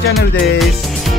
チャンネルです。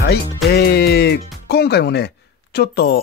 はい、えー、今回もね、ちょっと、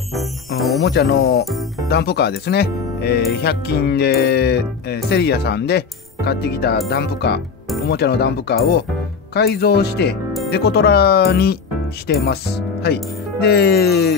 うんおもちゃのダンプカーですね。えー、100均で、えーセリアさんで買ってきたダンプカー、おもちゃのダンプカーを改造して、デコトラにしてます。はい。で、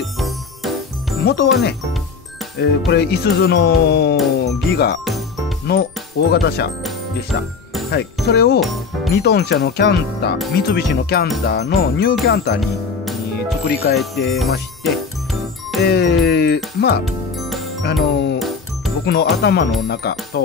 元はね、えーこれ、いすゞのギガの大型車でした。はい。それを2トン車のキャンター、三菱のキャンターのニューキャンターにえー作り変えてまして、えー、まあ、あのー僕の頭の中と、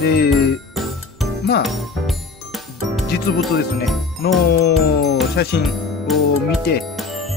で、まあ、実物ですね、の写真を見て、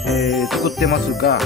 えー作ってますが、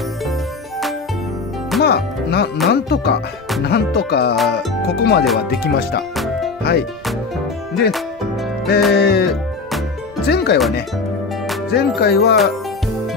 まあ、な、なんとか、なんとか、ここまではできました。はい。で、えー前回はね、前回は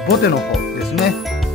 ボテの方ですね。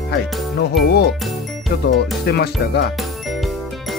はい。の方をちょっとしてましたが、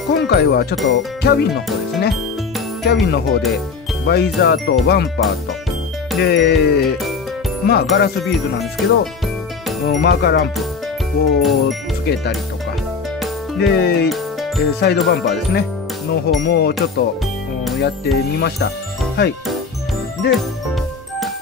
今回はちょっとキャビンの方ですね。キャビンの方でバイザーとバンパーと、で、まあガラスビーズなんですけど、マーカーランプをつけたりとか、で、サイドバンパーですね。の方もちょっと、やってみました。はい。で、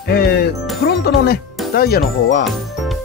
えーフロントのね、タイヤの方は、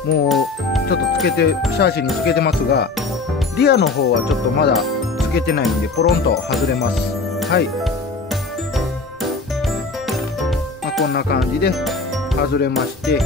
もう、ちょっとつけて、シャーシにつけてますが、リアの方はちょっとまだつけてないんで、ポロンと外れます。はい。まあ、こんな感じで外れまして、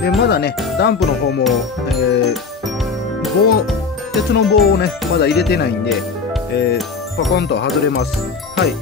で、まだね、ダンプの方も、えー棒、鉄の棒をね、まだ入れてないんで、えーパコンと外れます。はい。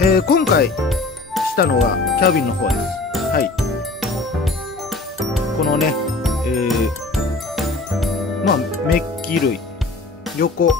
えー今回したのはキャビンの方です。はい。このね、えーまあ、メッキ類、横、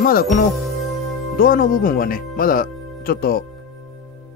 まだこのドアの部分はね、まだちょっと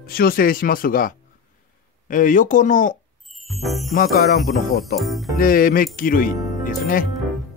修正しますが、えー横のマーカーランプの方と、で、メッキ類ですね。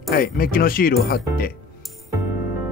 はい、メッキのシールを貼って、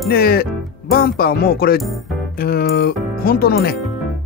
で、バンパーもこれ、えー本当のね、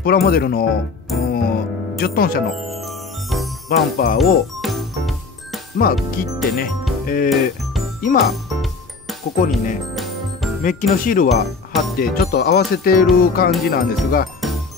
プラモデルの10トン車のバンパーを、まあ、切ってね、えー今、ここにね、メッキのシールは貼って、ちょっと合わせている感じなんですが、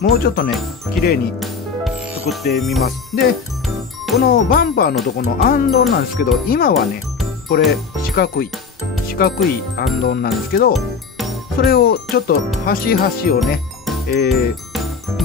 もうちょっとね、綺麗に作ってみます。で、このバンパーのとこのアンドンなんですけど、今はね、これ四角い、四角いアンドンなんですけど、それをちょっと端々をね、えー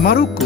丸く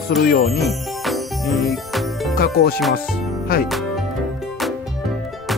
するように、えー加工します。はい。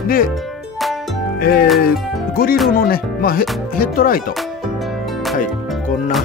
で、えーグリルのね、まあ、ヘッドライト。はい。こんな、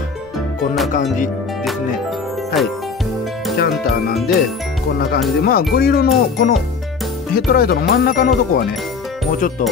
こんな感じですね。はい。キャンターなんで、こんな感じで、まあ、グリルのこのヘッドライトの真ん中のとこはね、もうちょっと、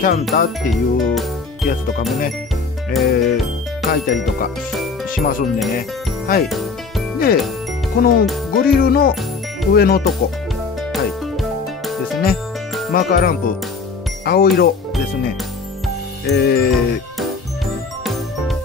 キャンタっていうやつとかもね、えー書いたりとかしますんでね。はい。で、このグリルの上のとこ、はい。ですね。マーカーランプ、青色ですね。え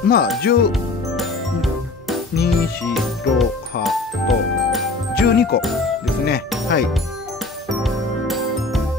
ー、まあ、12白葉と12個ですね。はい。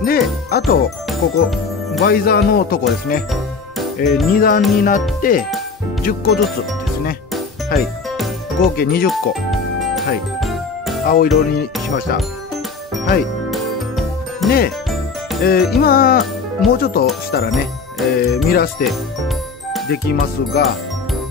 で、あと、ここ、バイザーのとこですね。え2段になって10個ずつですね。はい。合計20個。はい。青色にしました。はい。で、えー今、もうちょっとしたらね、えーミラーステできますが、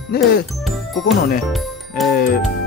で、ここのね、えー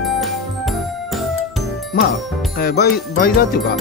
まあ、えーバイバイザーっていうか、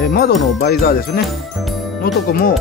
えー窓のバイザーですね、のとこも、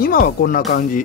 今はこんな感じ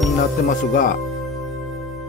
になってますが、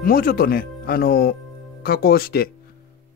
もうちょっとね、あの加工して、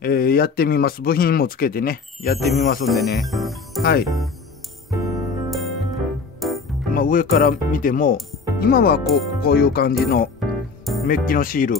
えーやってみます。部品もつけてね、やってみますんでね。はい。まあ、上から見ても、今はこうこういう感じのメッキのシール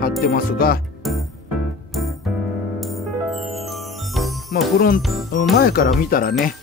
貼ってますが、まあ、フロント前から見たらね、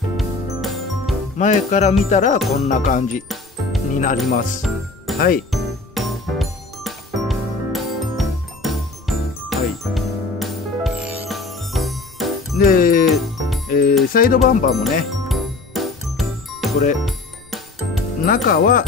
前から見たらこんな感じになります。はい。はい。で、えー、サイドバンパーもねこれ中は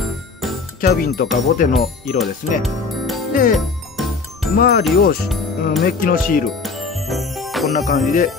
キャビンとかボテの色ですねで周りを、うん、メッキのシールこんな感じで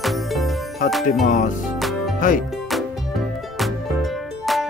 貼ってますはい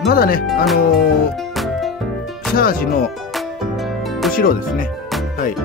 まだねあのー、シャーシの後ろですね。はい。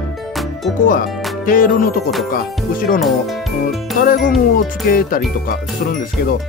ここはテールのとことか後ろのタレゴムをつけたりとかするんですけど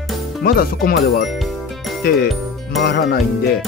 まだそこまでは手回らないんで、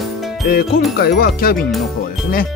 えー、今回はキャビンの方ですね。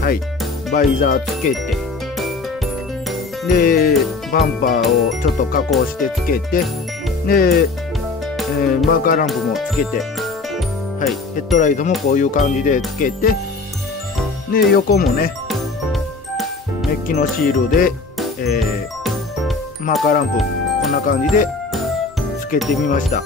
はい。バイザーつけてでバンパーをちょっと加工してつけてで、えー、マーカーランプもつけてはい。ヘッドライトもこういう感じでつけてで横もねメッキのシールで、えー、マーカーランプこんな感じでつけてみました。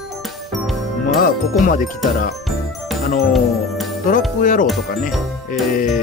まあここまで来たらあのー、トラック野郎とかね、え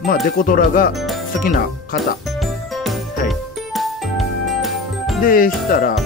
ー、まあデコトラが好きな方。はい。でしたら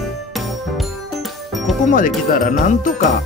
ここまで来たらなんとか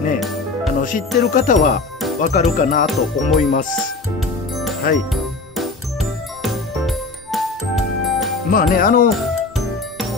ねあの知ってる方はわかるかなと思います。はい。まあねあの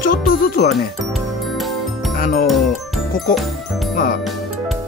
ちょっとずつはねあのここまあ、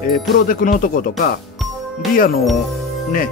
えー、プロテクのとことかリアのね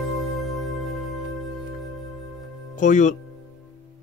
こういう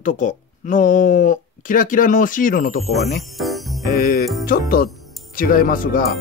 とこのキラキラのシールのとこはね、えー、ちょっと違いますが、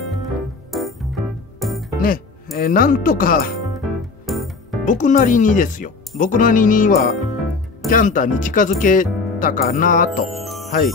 えー、なんとか僕なりにですよ。僕なりにはキャンターに近づけたかなと。はい。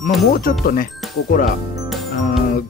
まあもうちょっとねここら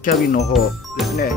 キャビンの方ですね。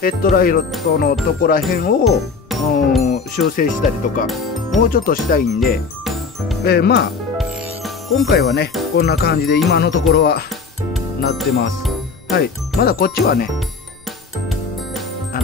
ヘッドライトのとこら辺を修正したりとかもうちょっとしたいんで、えー、まあ今回はねこんな感じで今のところはなってます。はい。まだこっちはね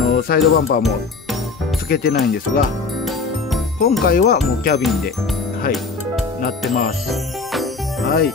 のサイドバンパーもつけてないんですが今回はもうキャビンではいなってます。はい。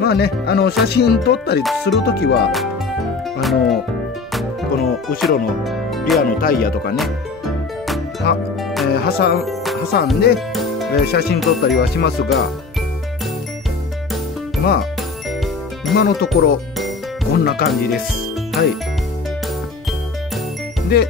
まあねあの写真撮ったりする時はあのこの後ろのリアのタイヤとかねは、えー、挟挟んで、えー、写真撮ったりはしますがまあ今のところこんな感じです。はい。で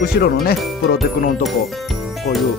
後ろのねプロテクノのとここういう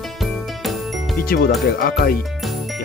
一部だけ赤いや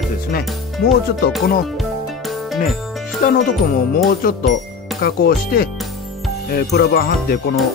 つですね。もうちょっとこのね下のとこももうちょっと加工して、えー、プラバン貼ってこの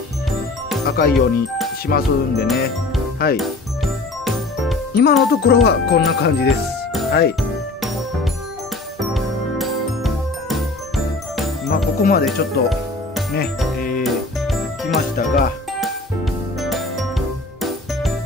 赤いようにしますんでね。はい。今のところはこんな感じです。はい。まあここまでちょっとね、えー、来ましたが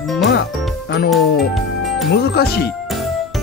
まああのー、難しい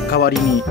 代わりに、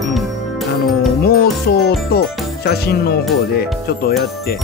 うん、あのー、妄想と写真の方でちょっとやって、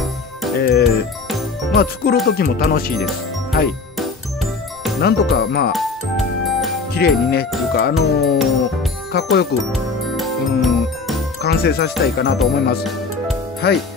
えー、まあ作る時も楽しいです。はい。なんとかまあ綺麗にねっていうかあのー、かっこよく、うん、完成させたいかなと思います。はい。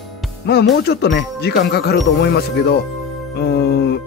まあもうちょっとね時間かかると思いますけど、うん、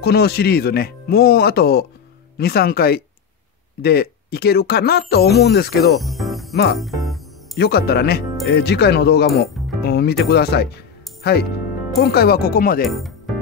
このシリーズねもうあと23回でいけるかなと思うんですけどまあよかったらね、えー、次回の動画も、うん、見てください。はい。今回はここまで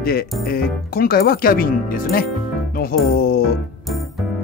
で、えー、今回はキャビンですねの方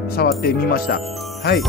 触ってみました。はい。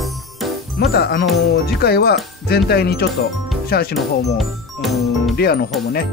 またあのー、次回は全体にちょっとシャーシの方も、うん、リアの方もね、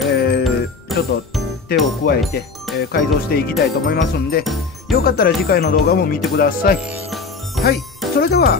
えー、ちょっと手を加えて、え改造していきたいと思いますんでよかったら次回の動画も見てください。はいそれでは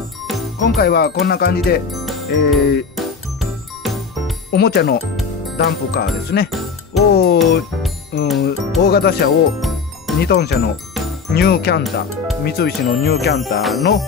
今回はこんな感じで、えー、おもちゃのダンプカーですね。を、うん、大型車を2トン車のニューキャンター三菱のニューキャンターの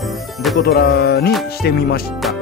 デコトラにしてみました。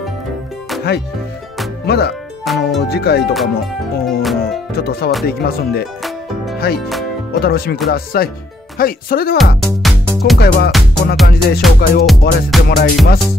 はいまだあの次回とかもちょっと触っていきますんではいお楽しみください。はいそれでは今回はこんな感じで紹介を終わらせてもらいます。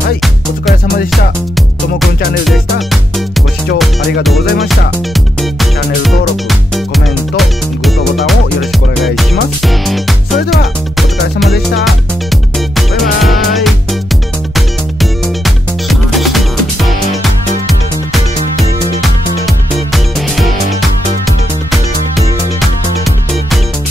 はいお疲れ様でした。ともくんチャンネルでした。ご視聴ありがとうございました。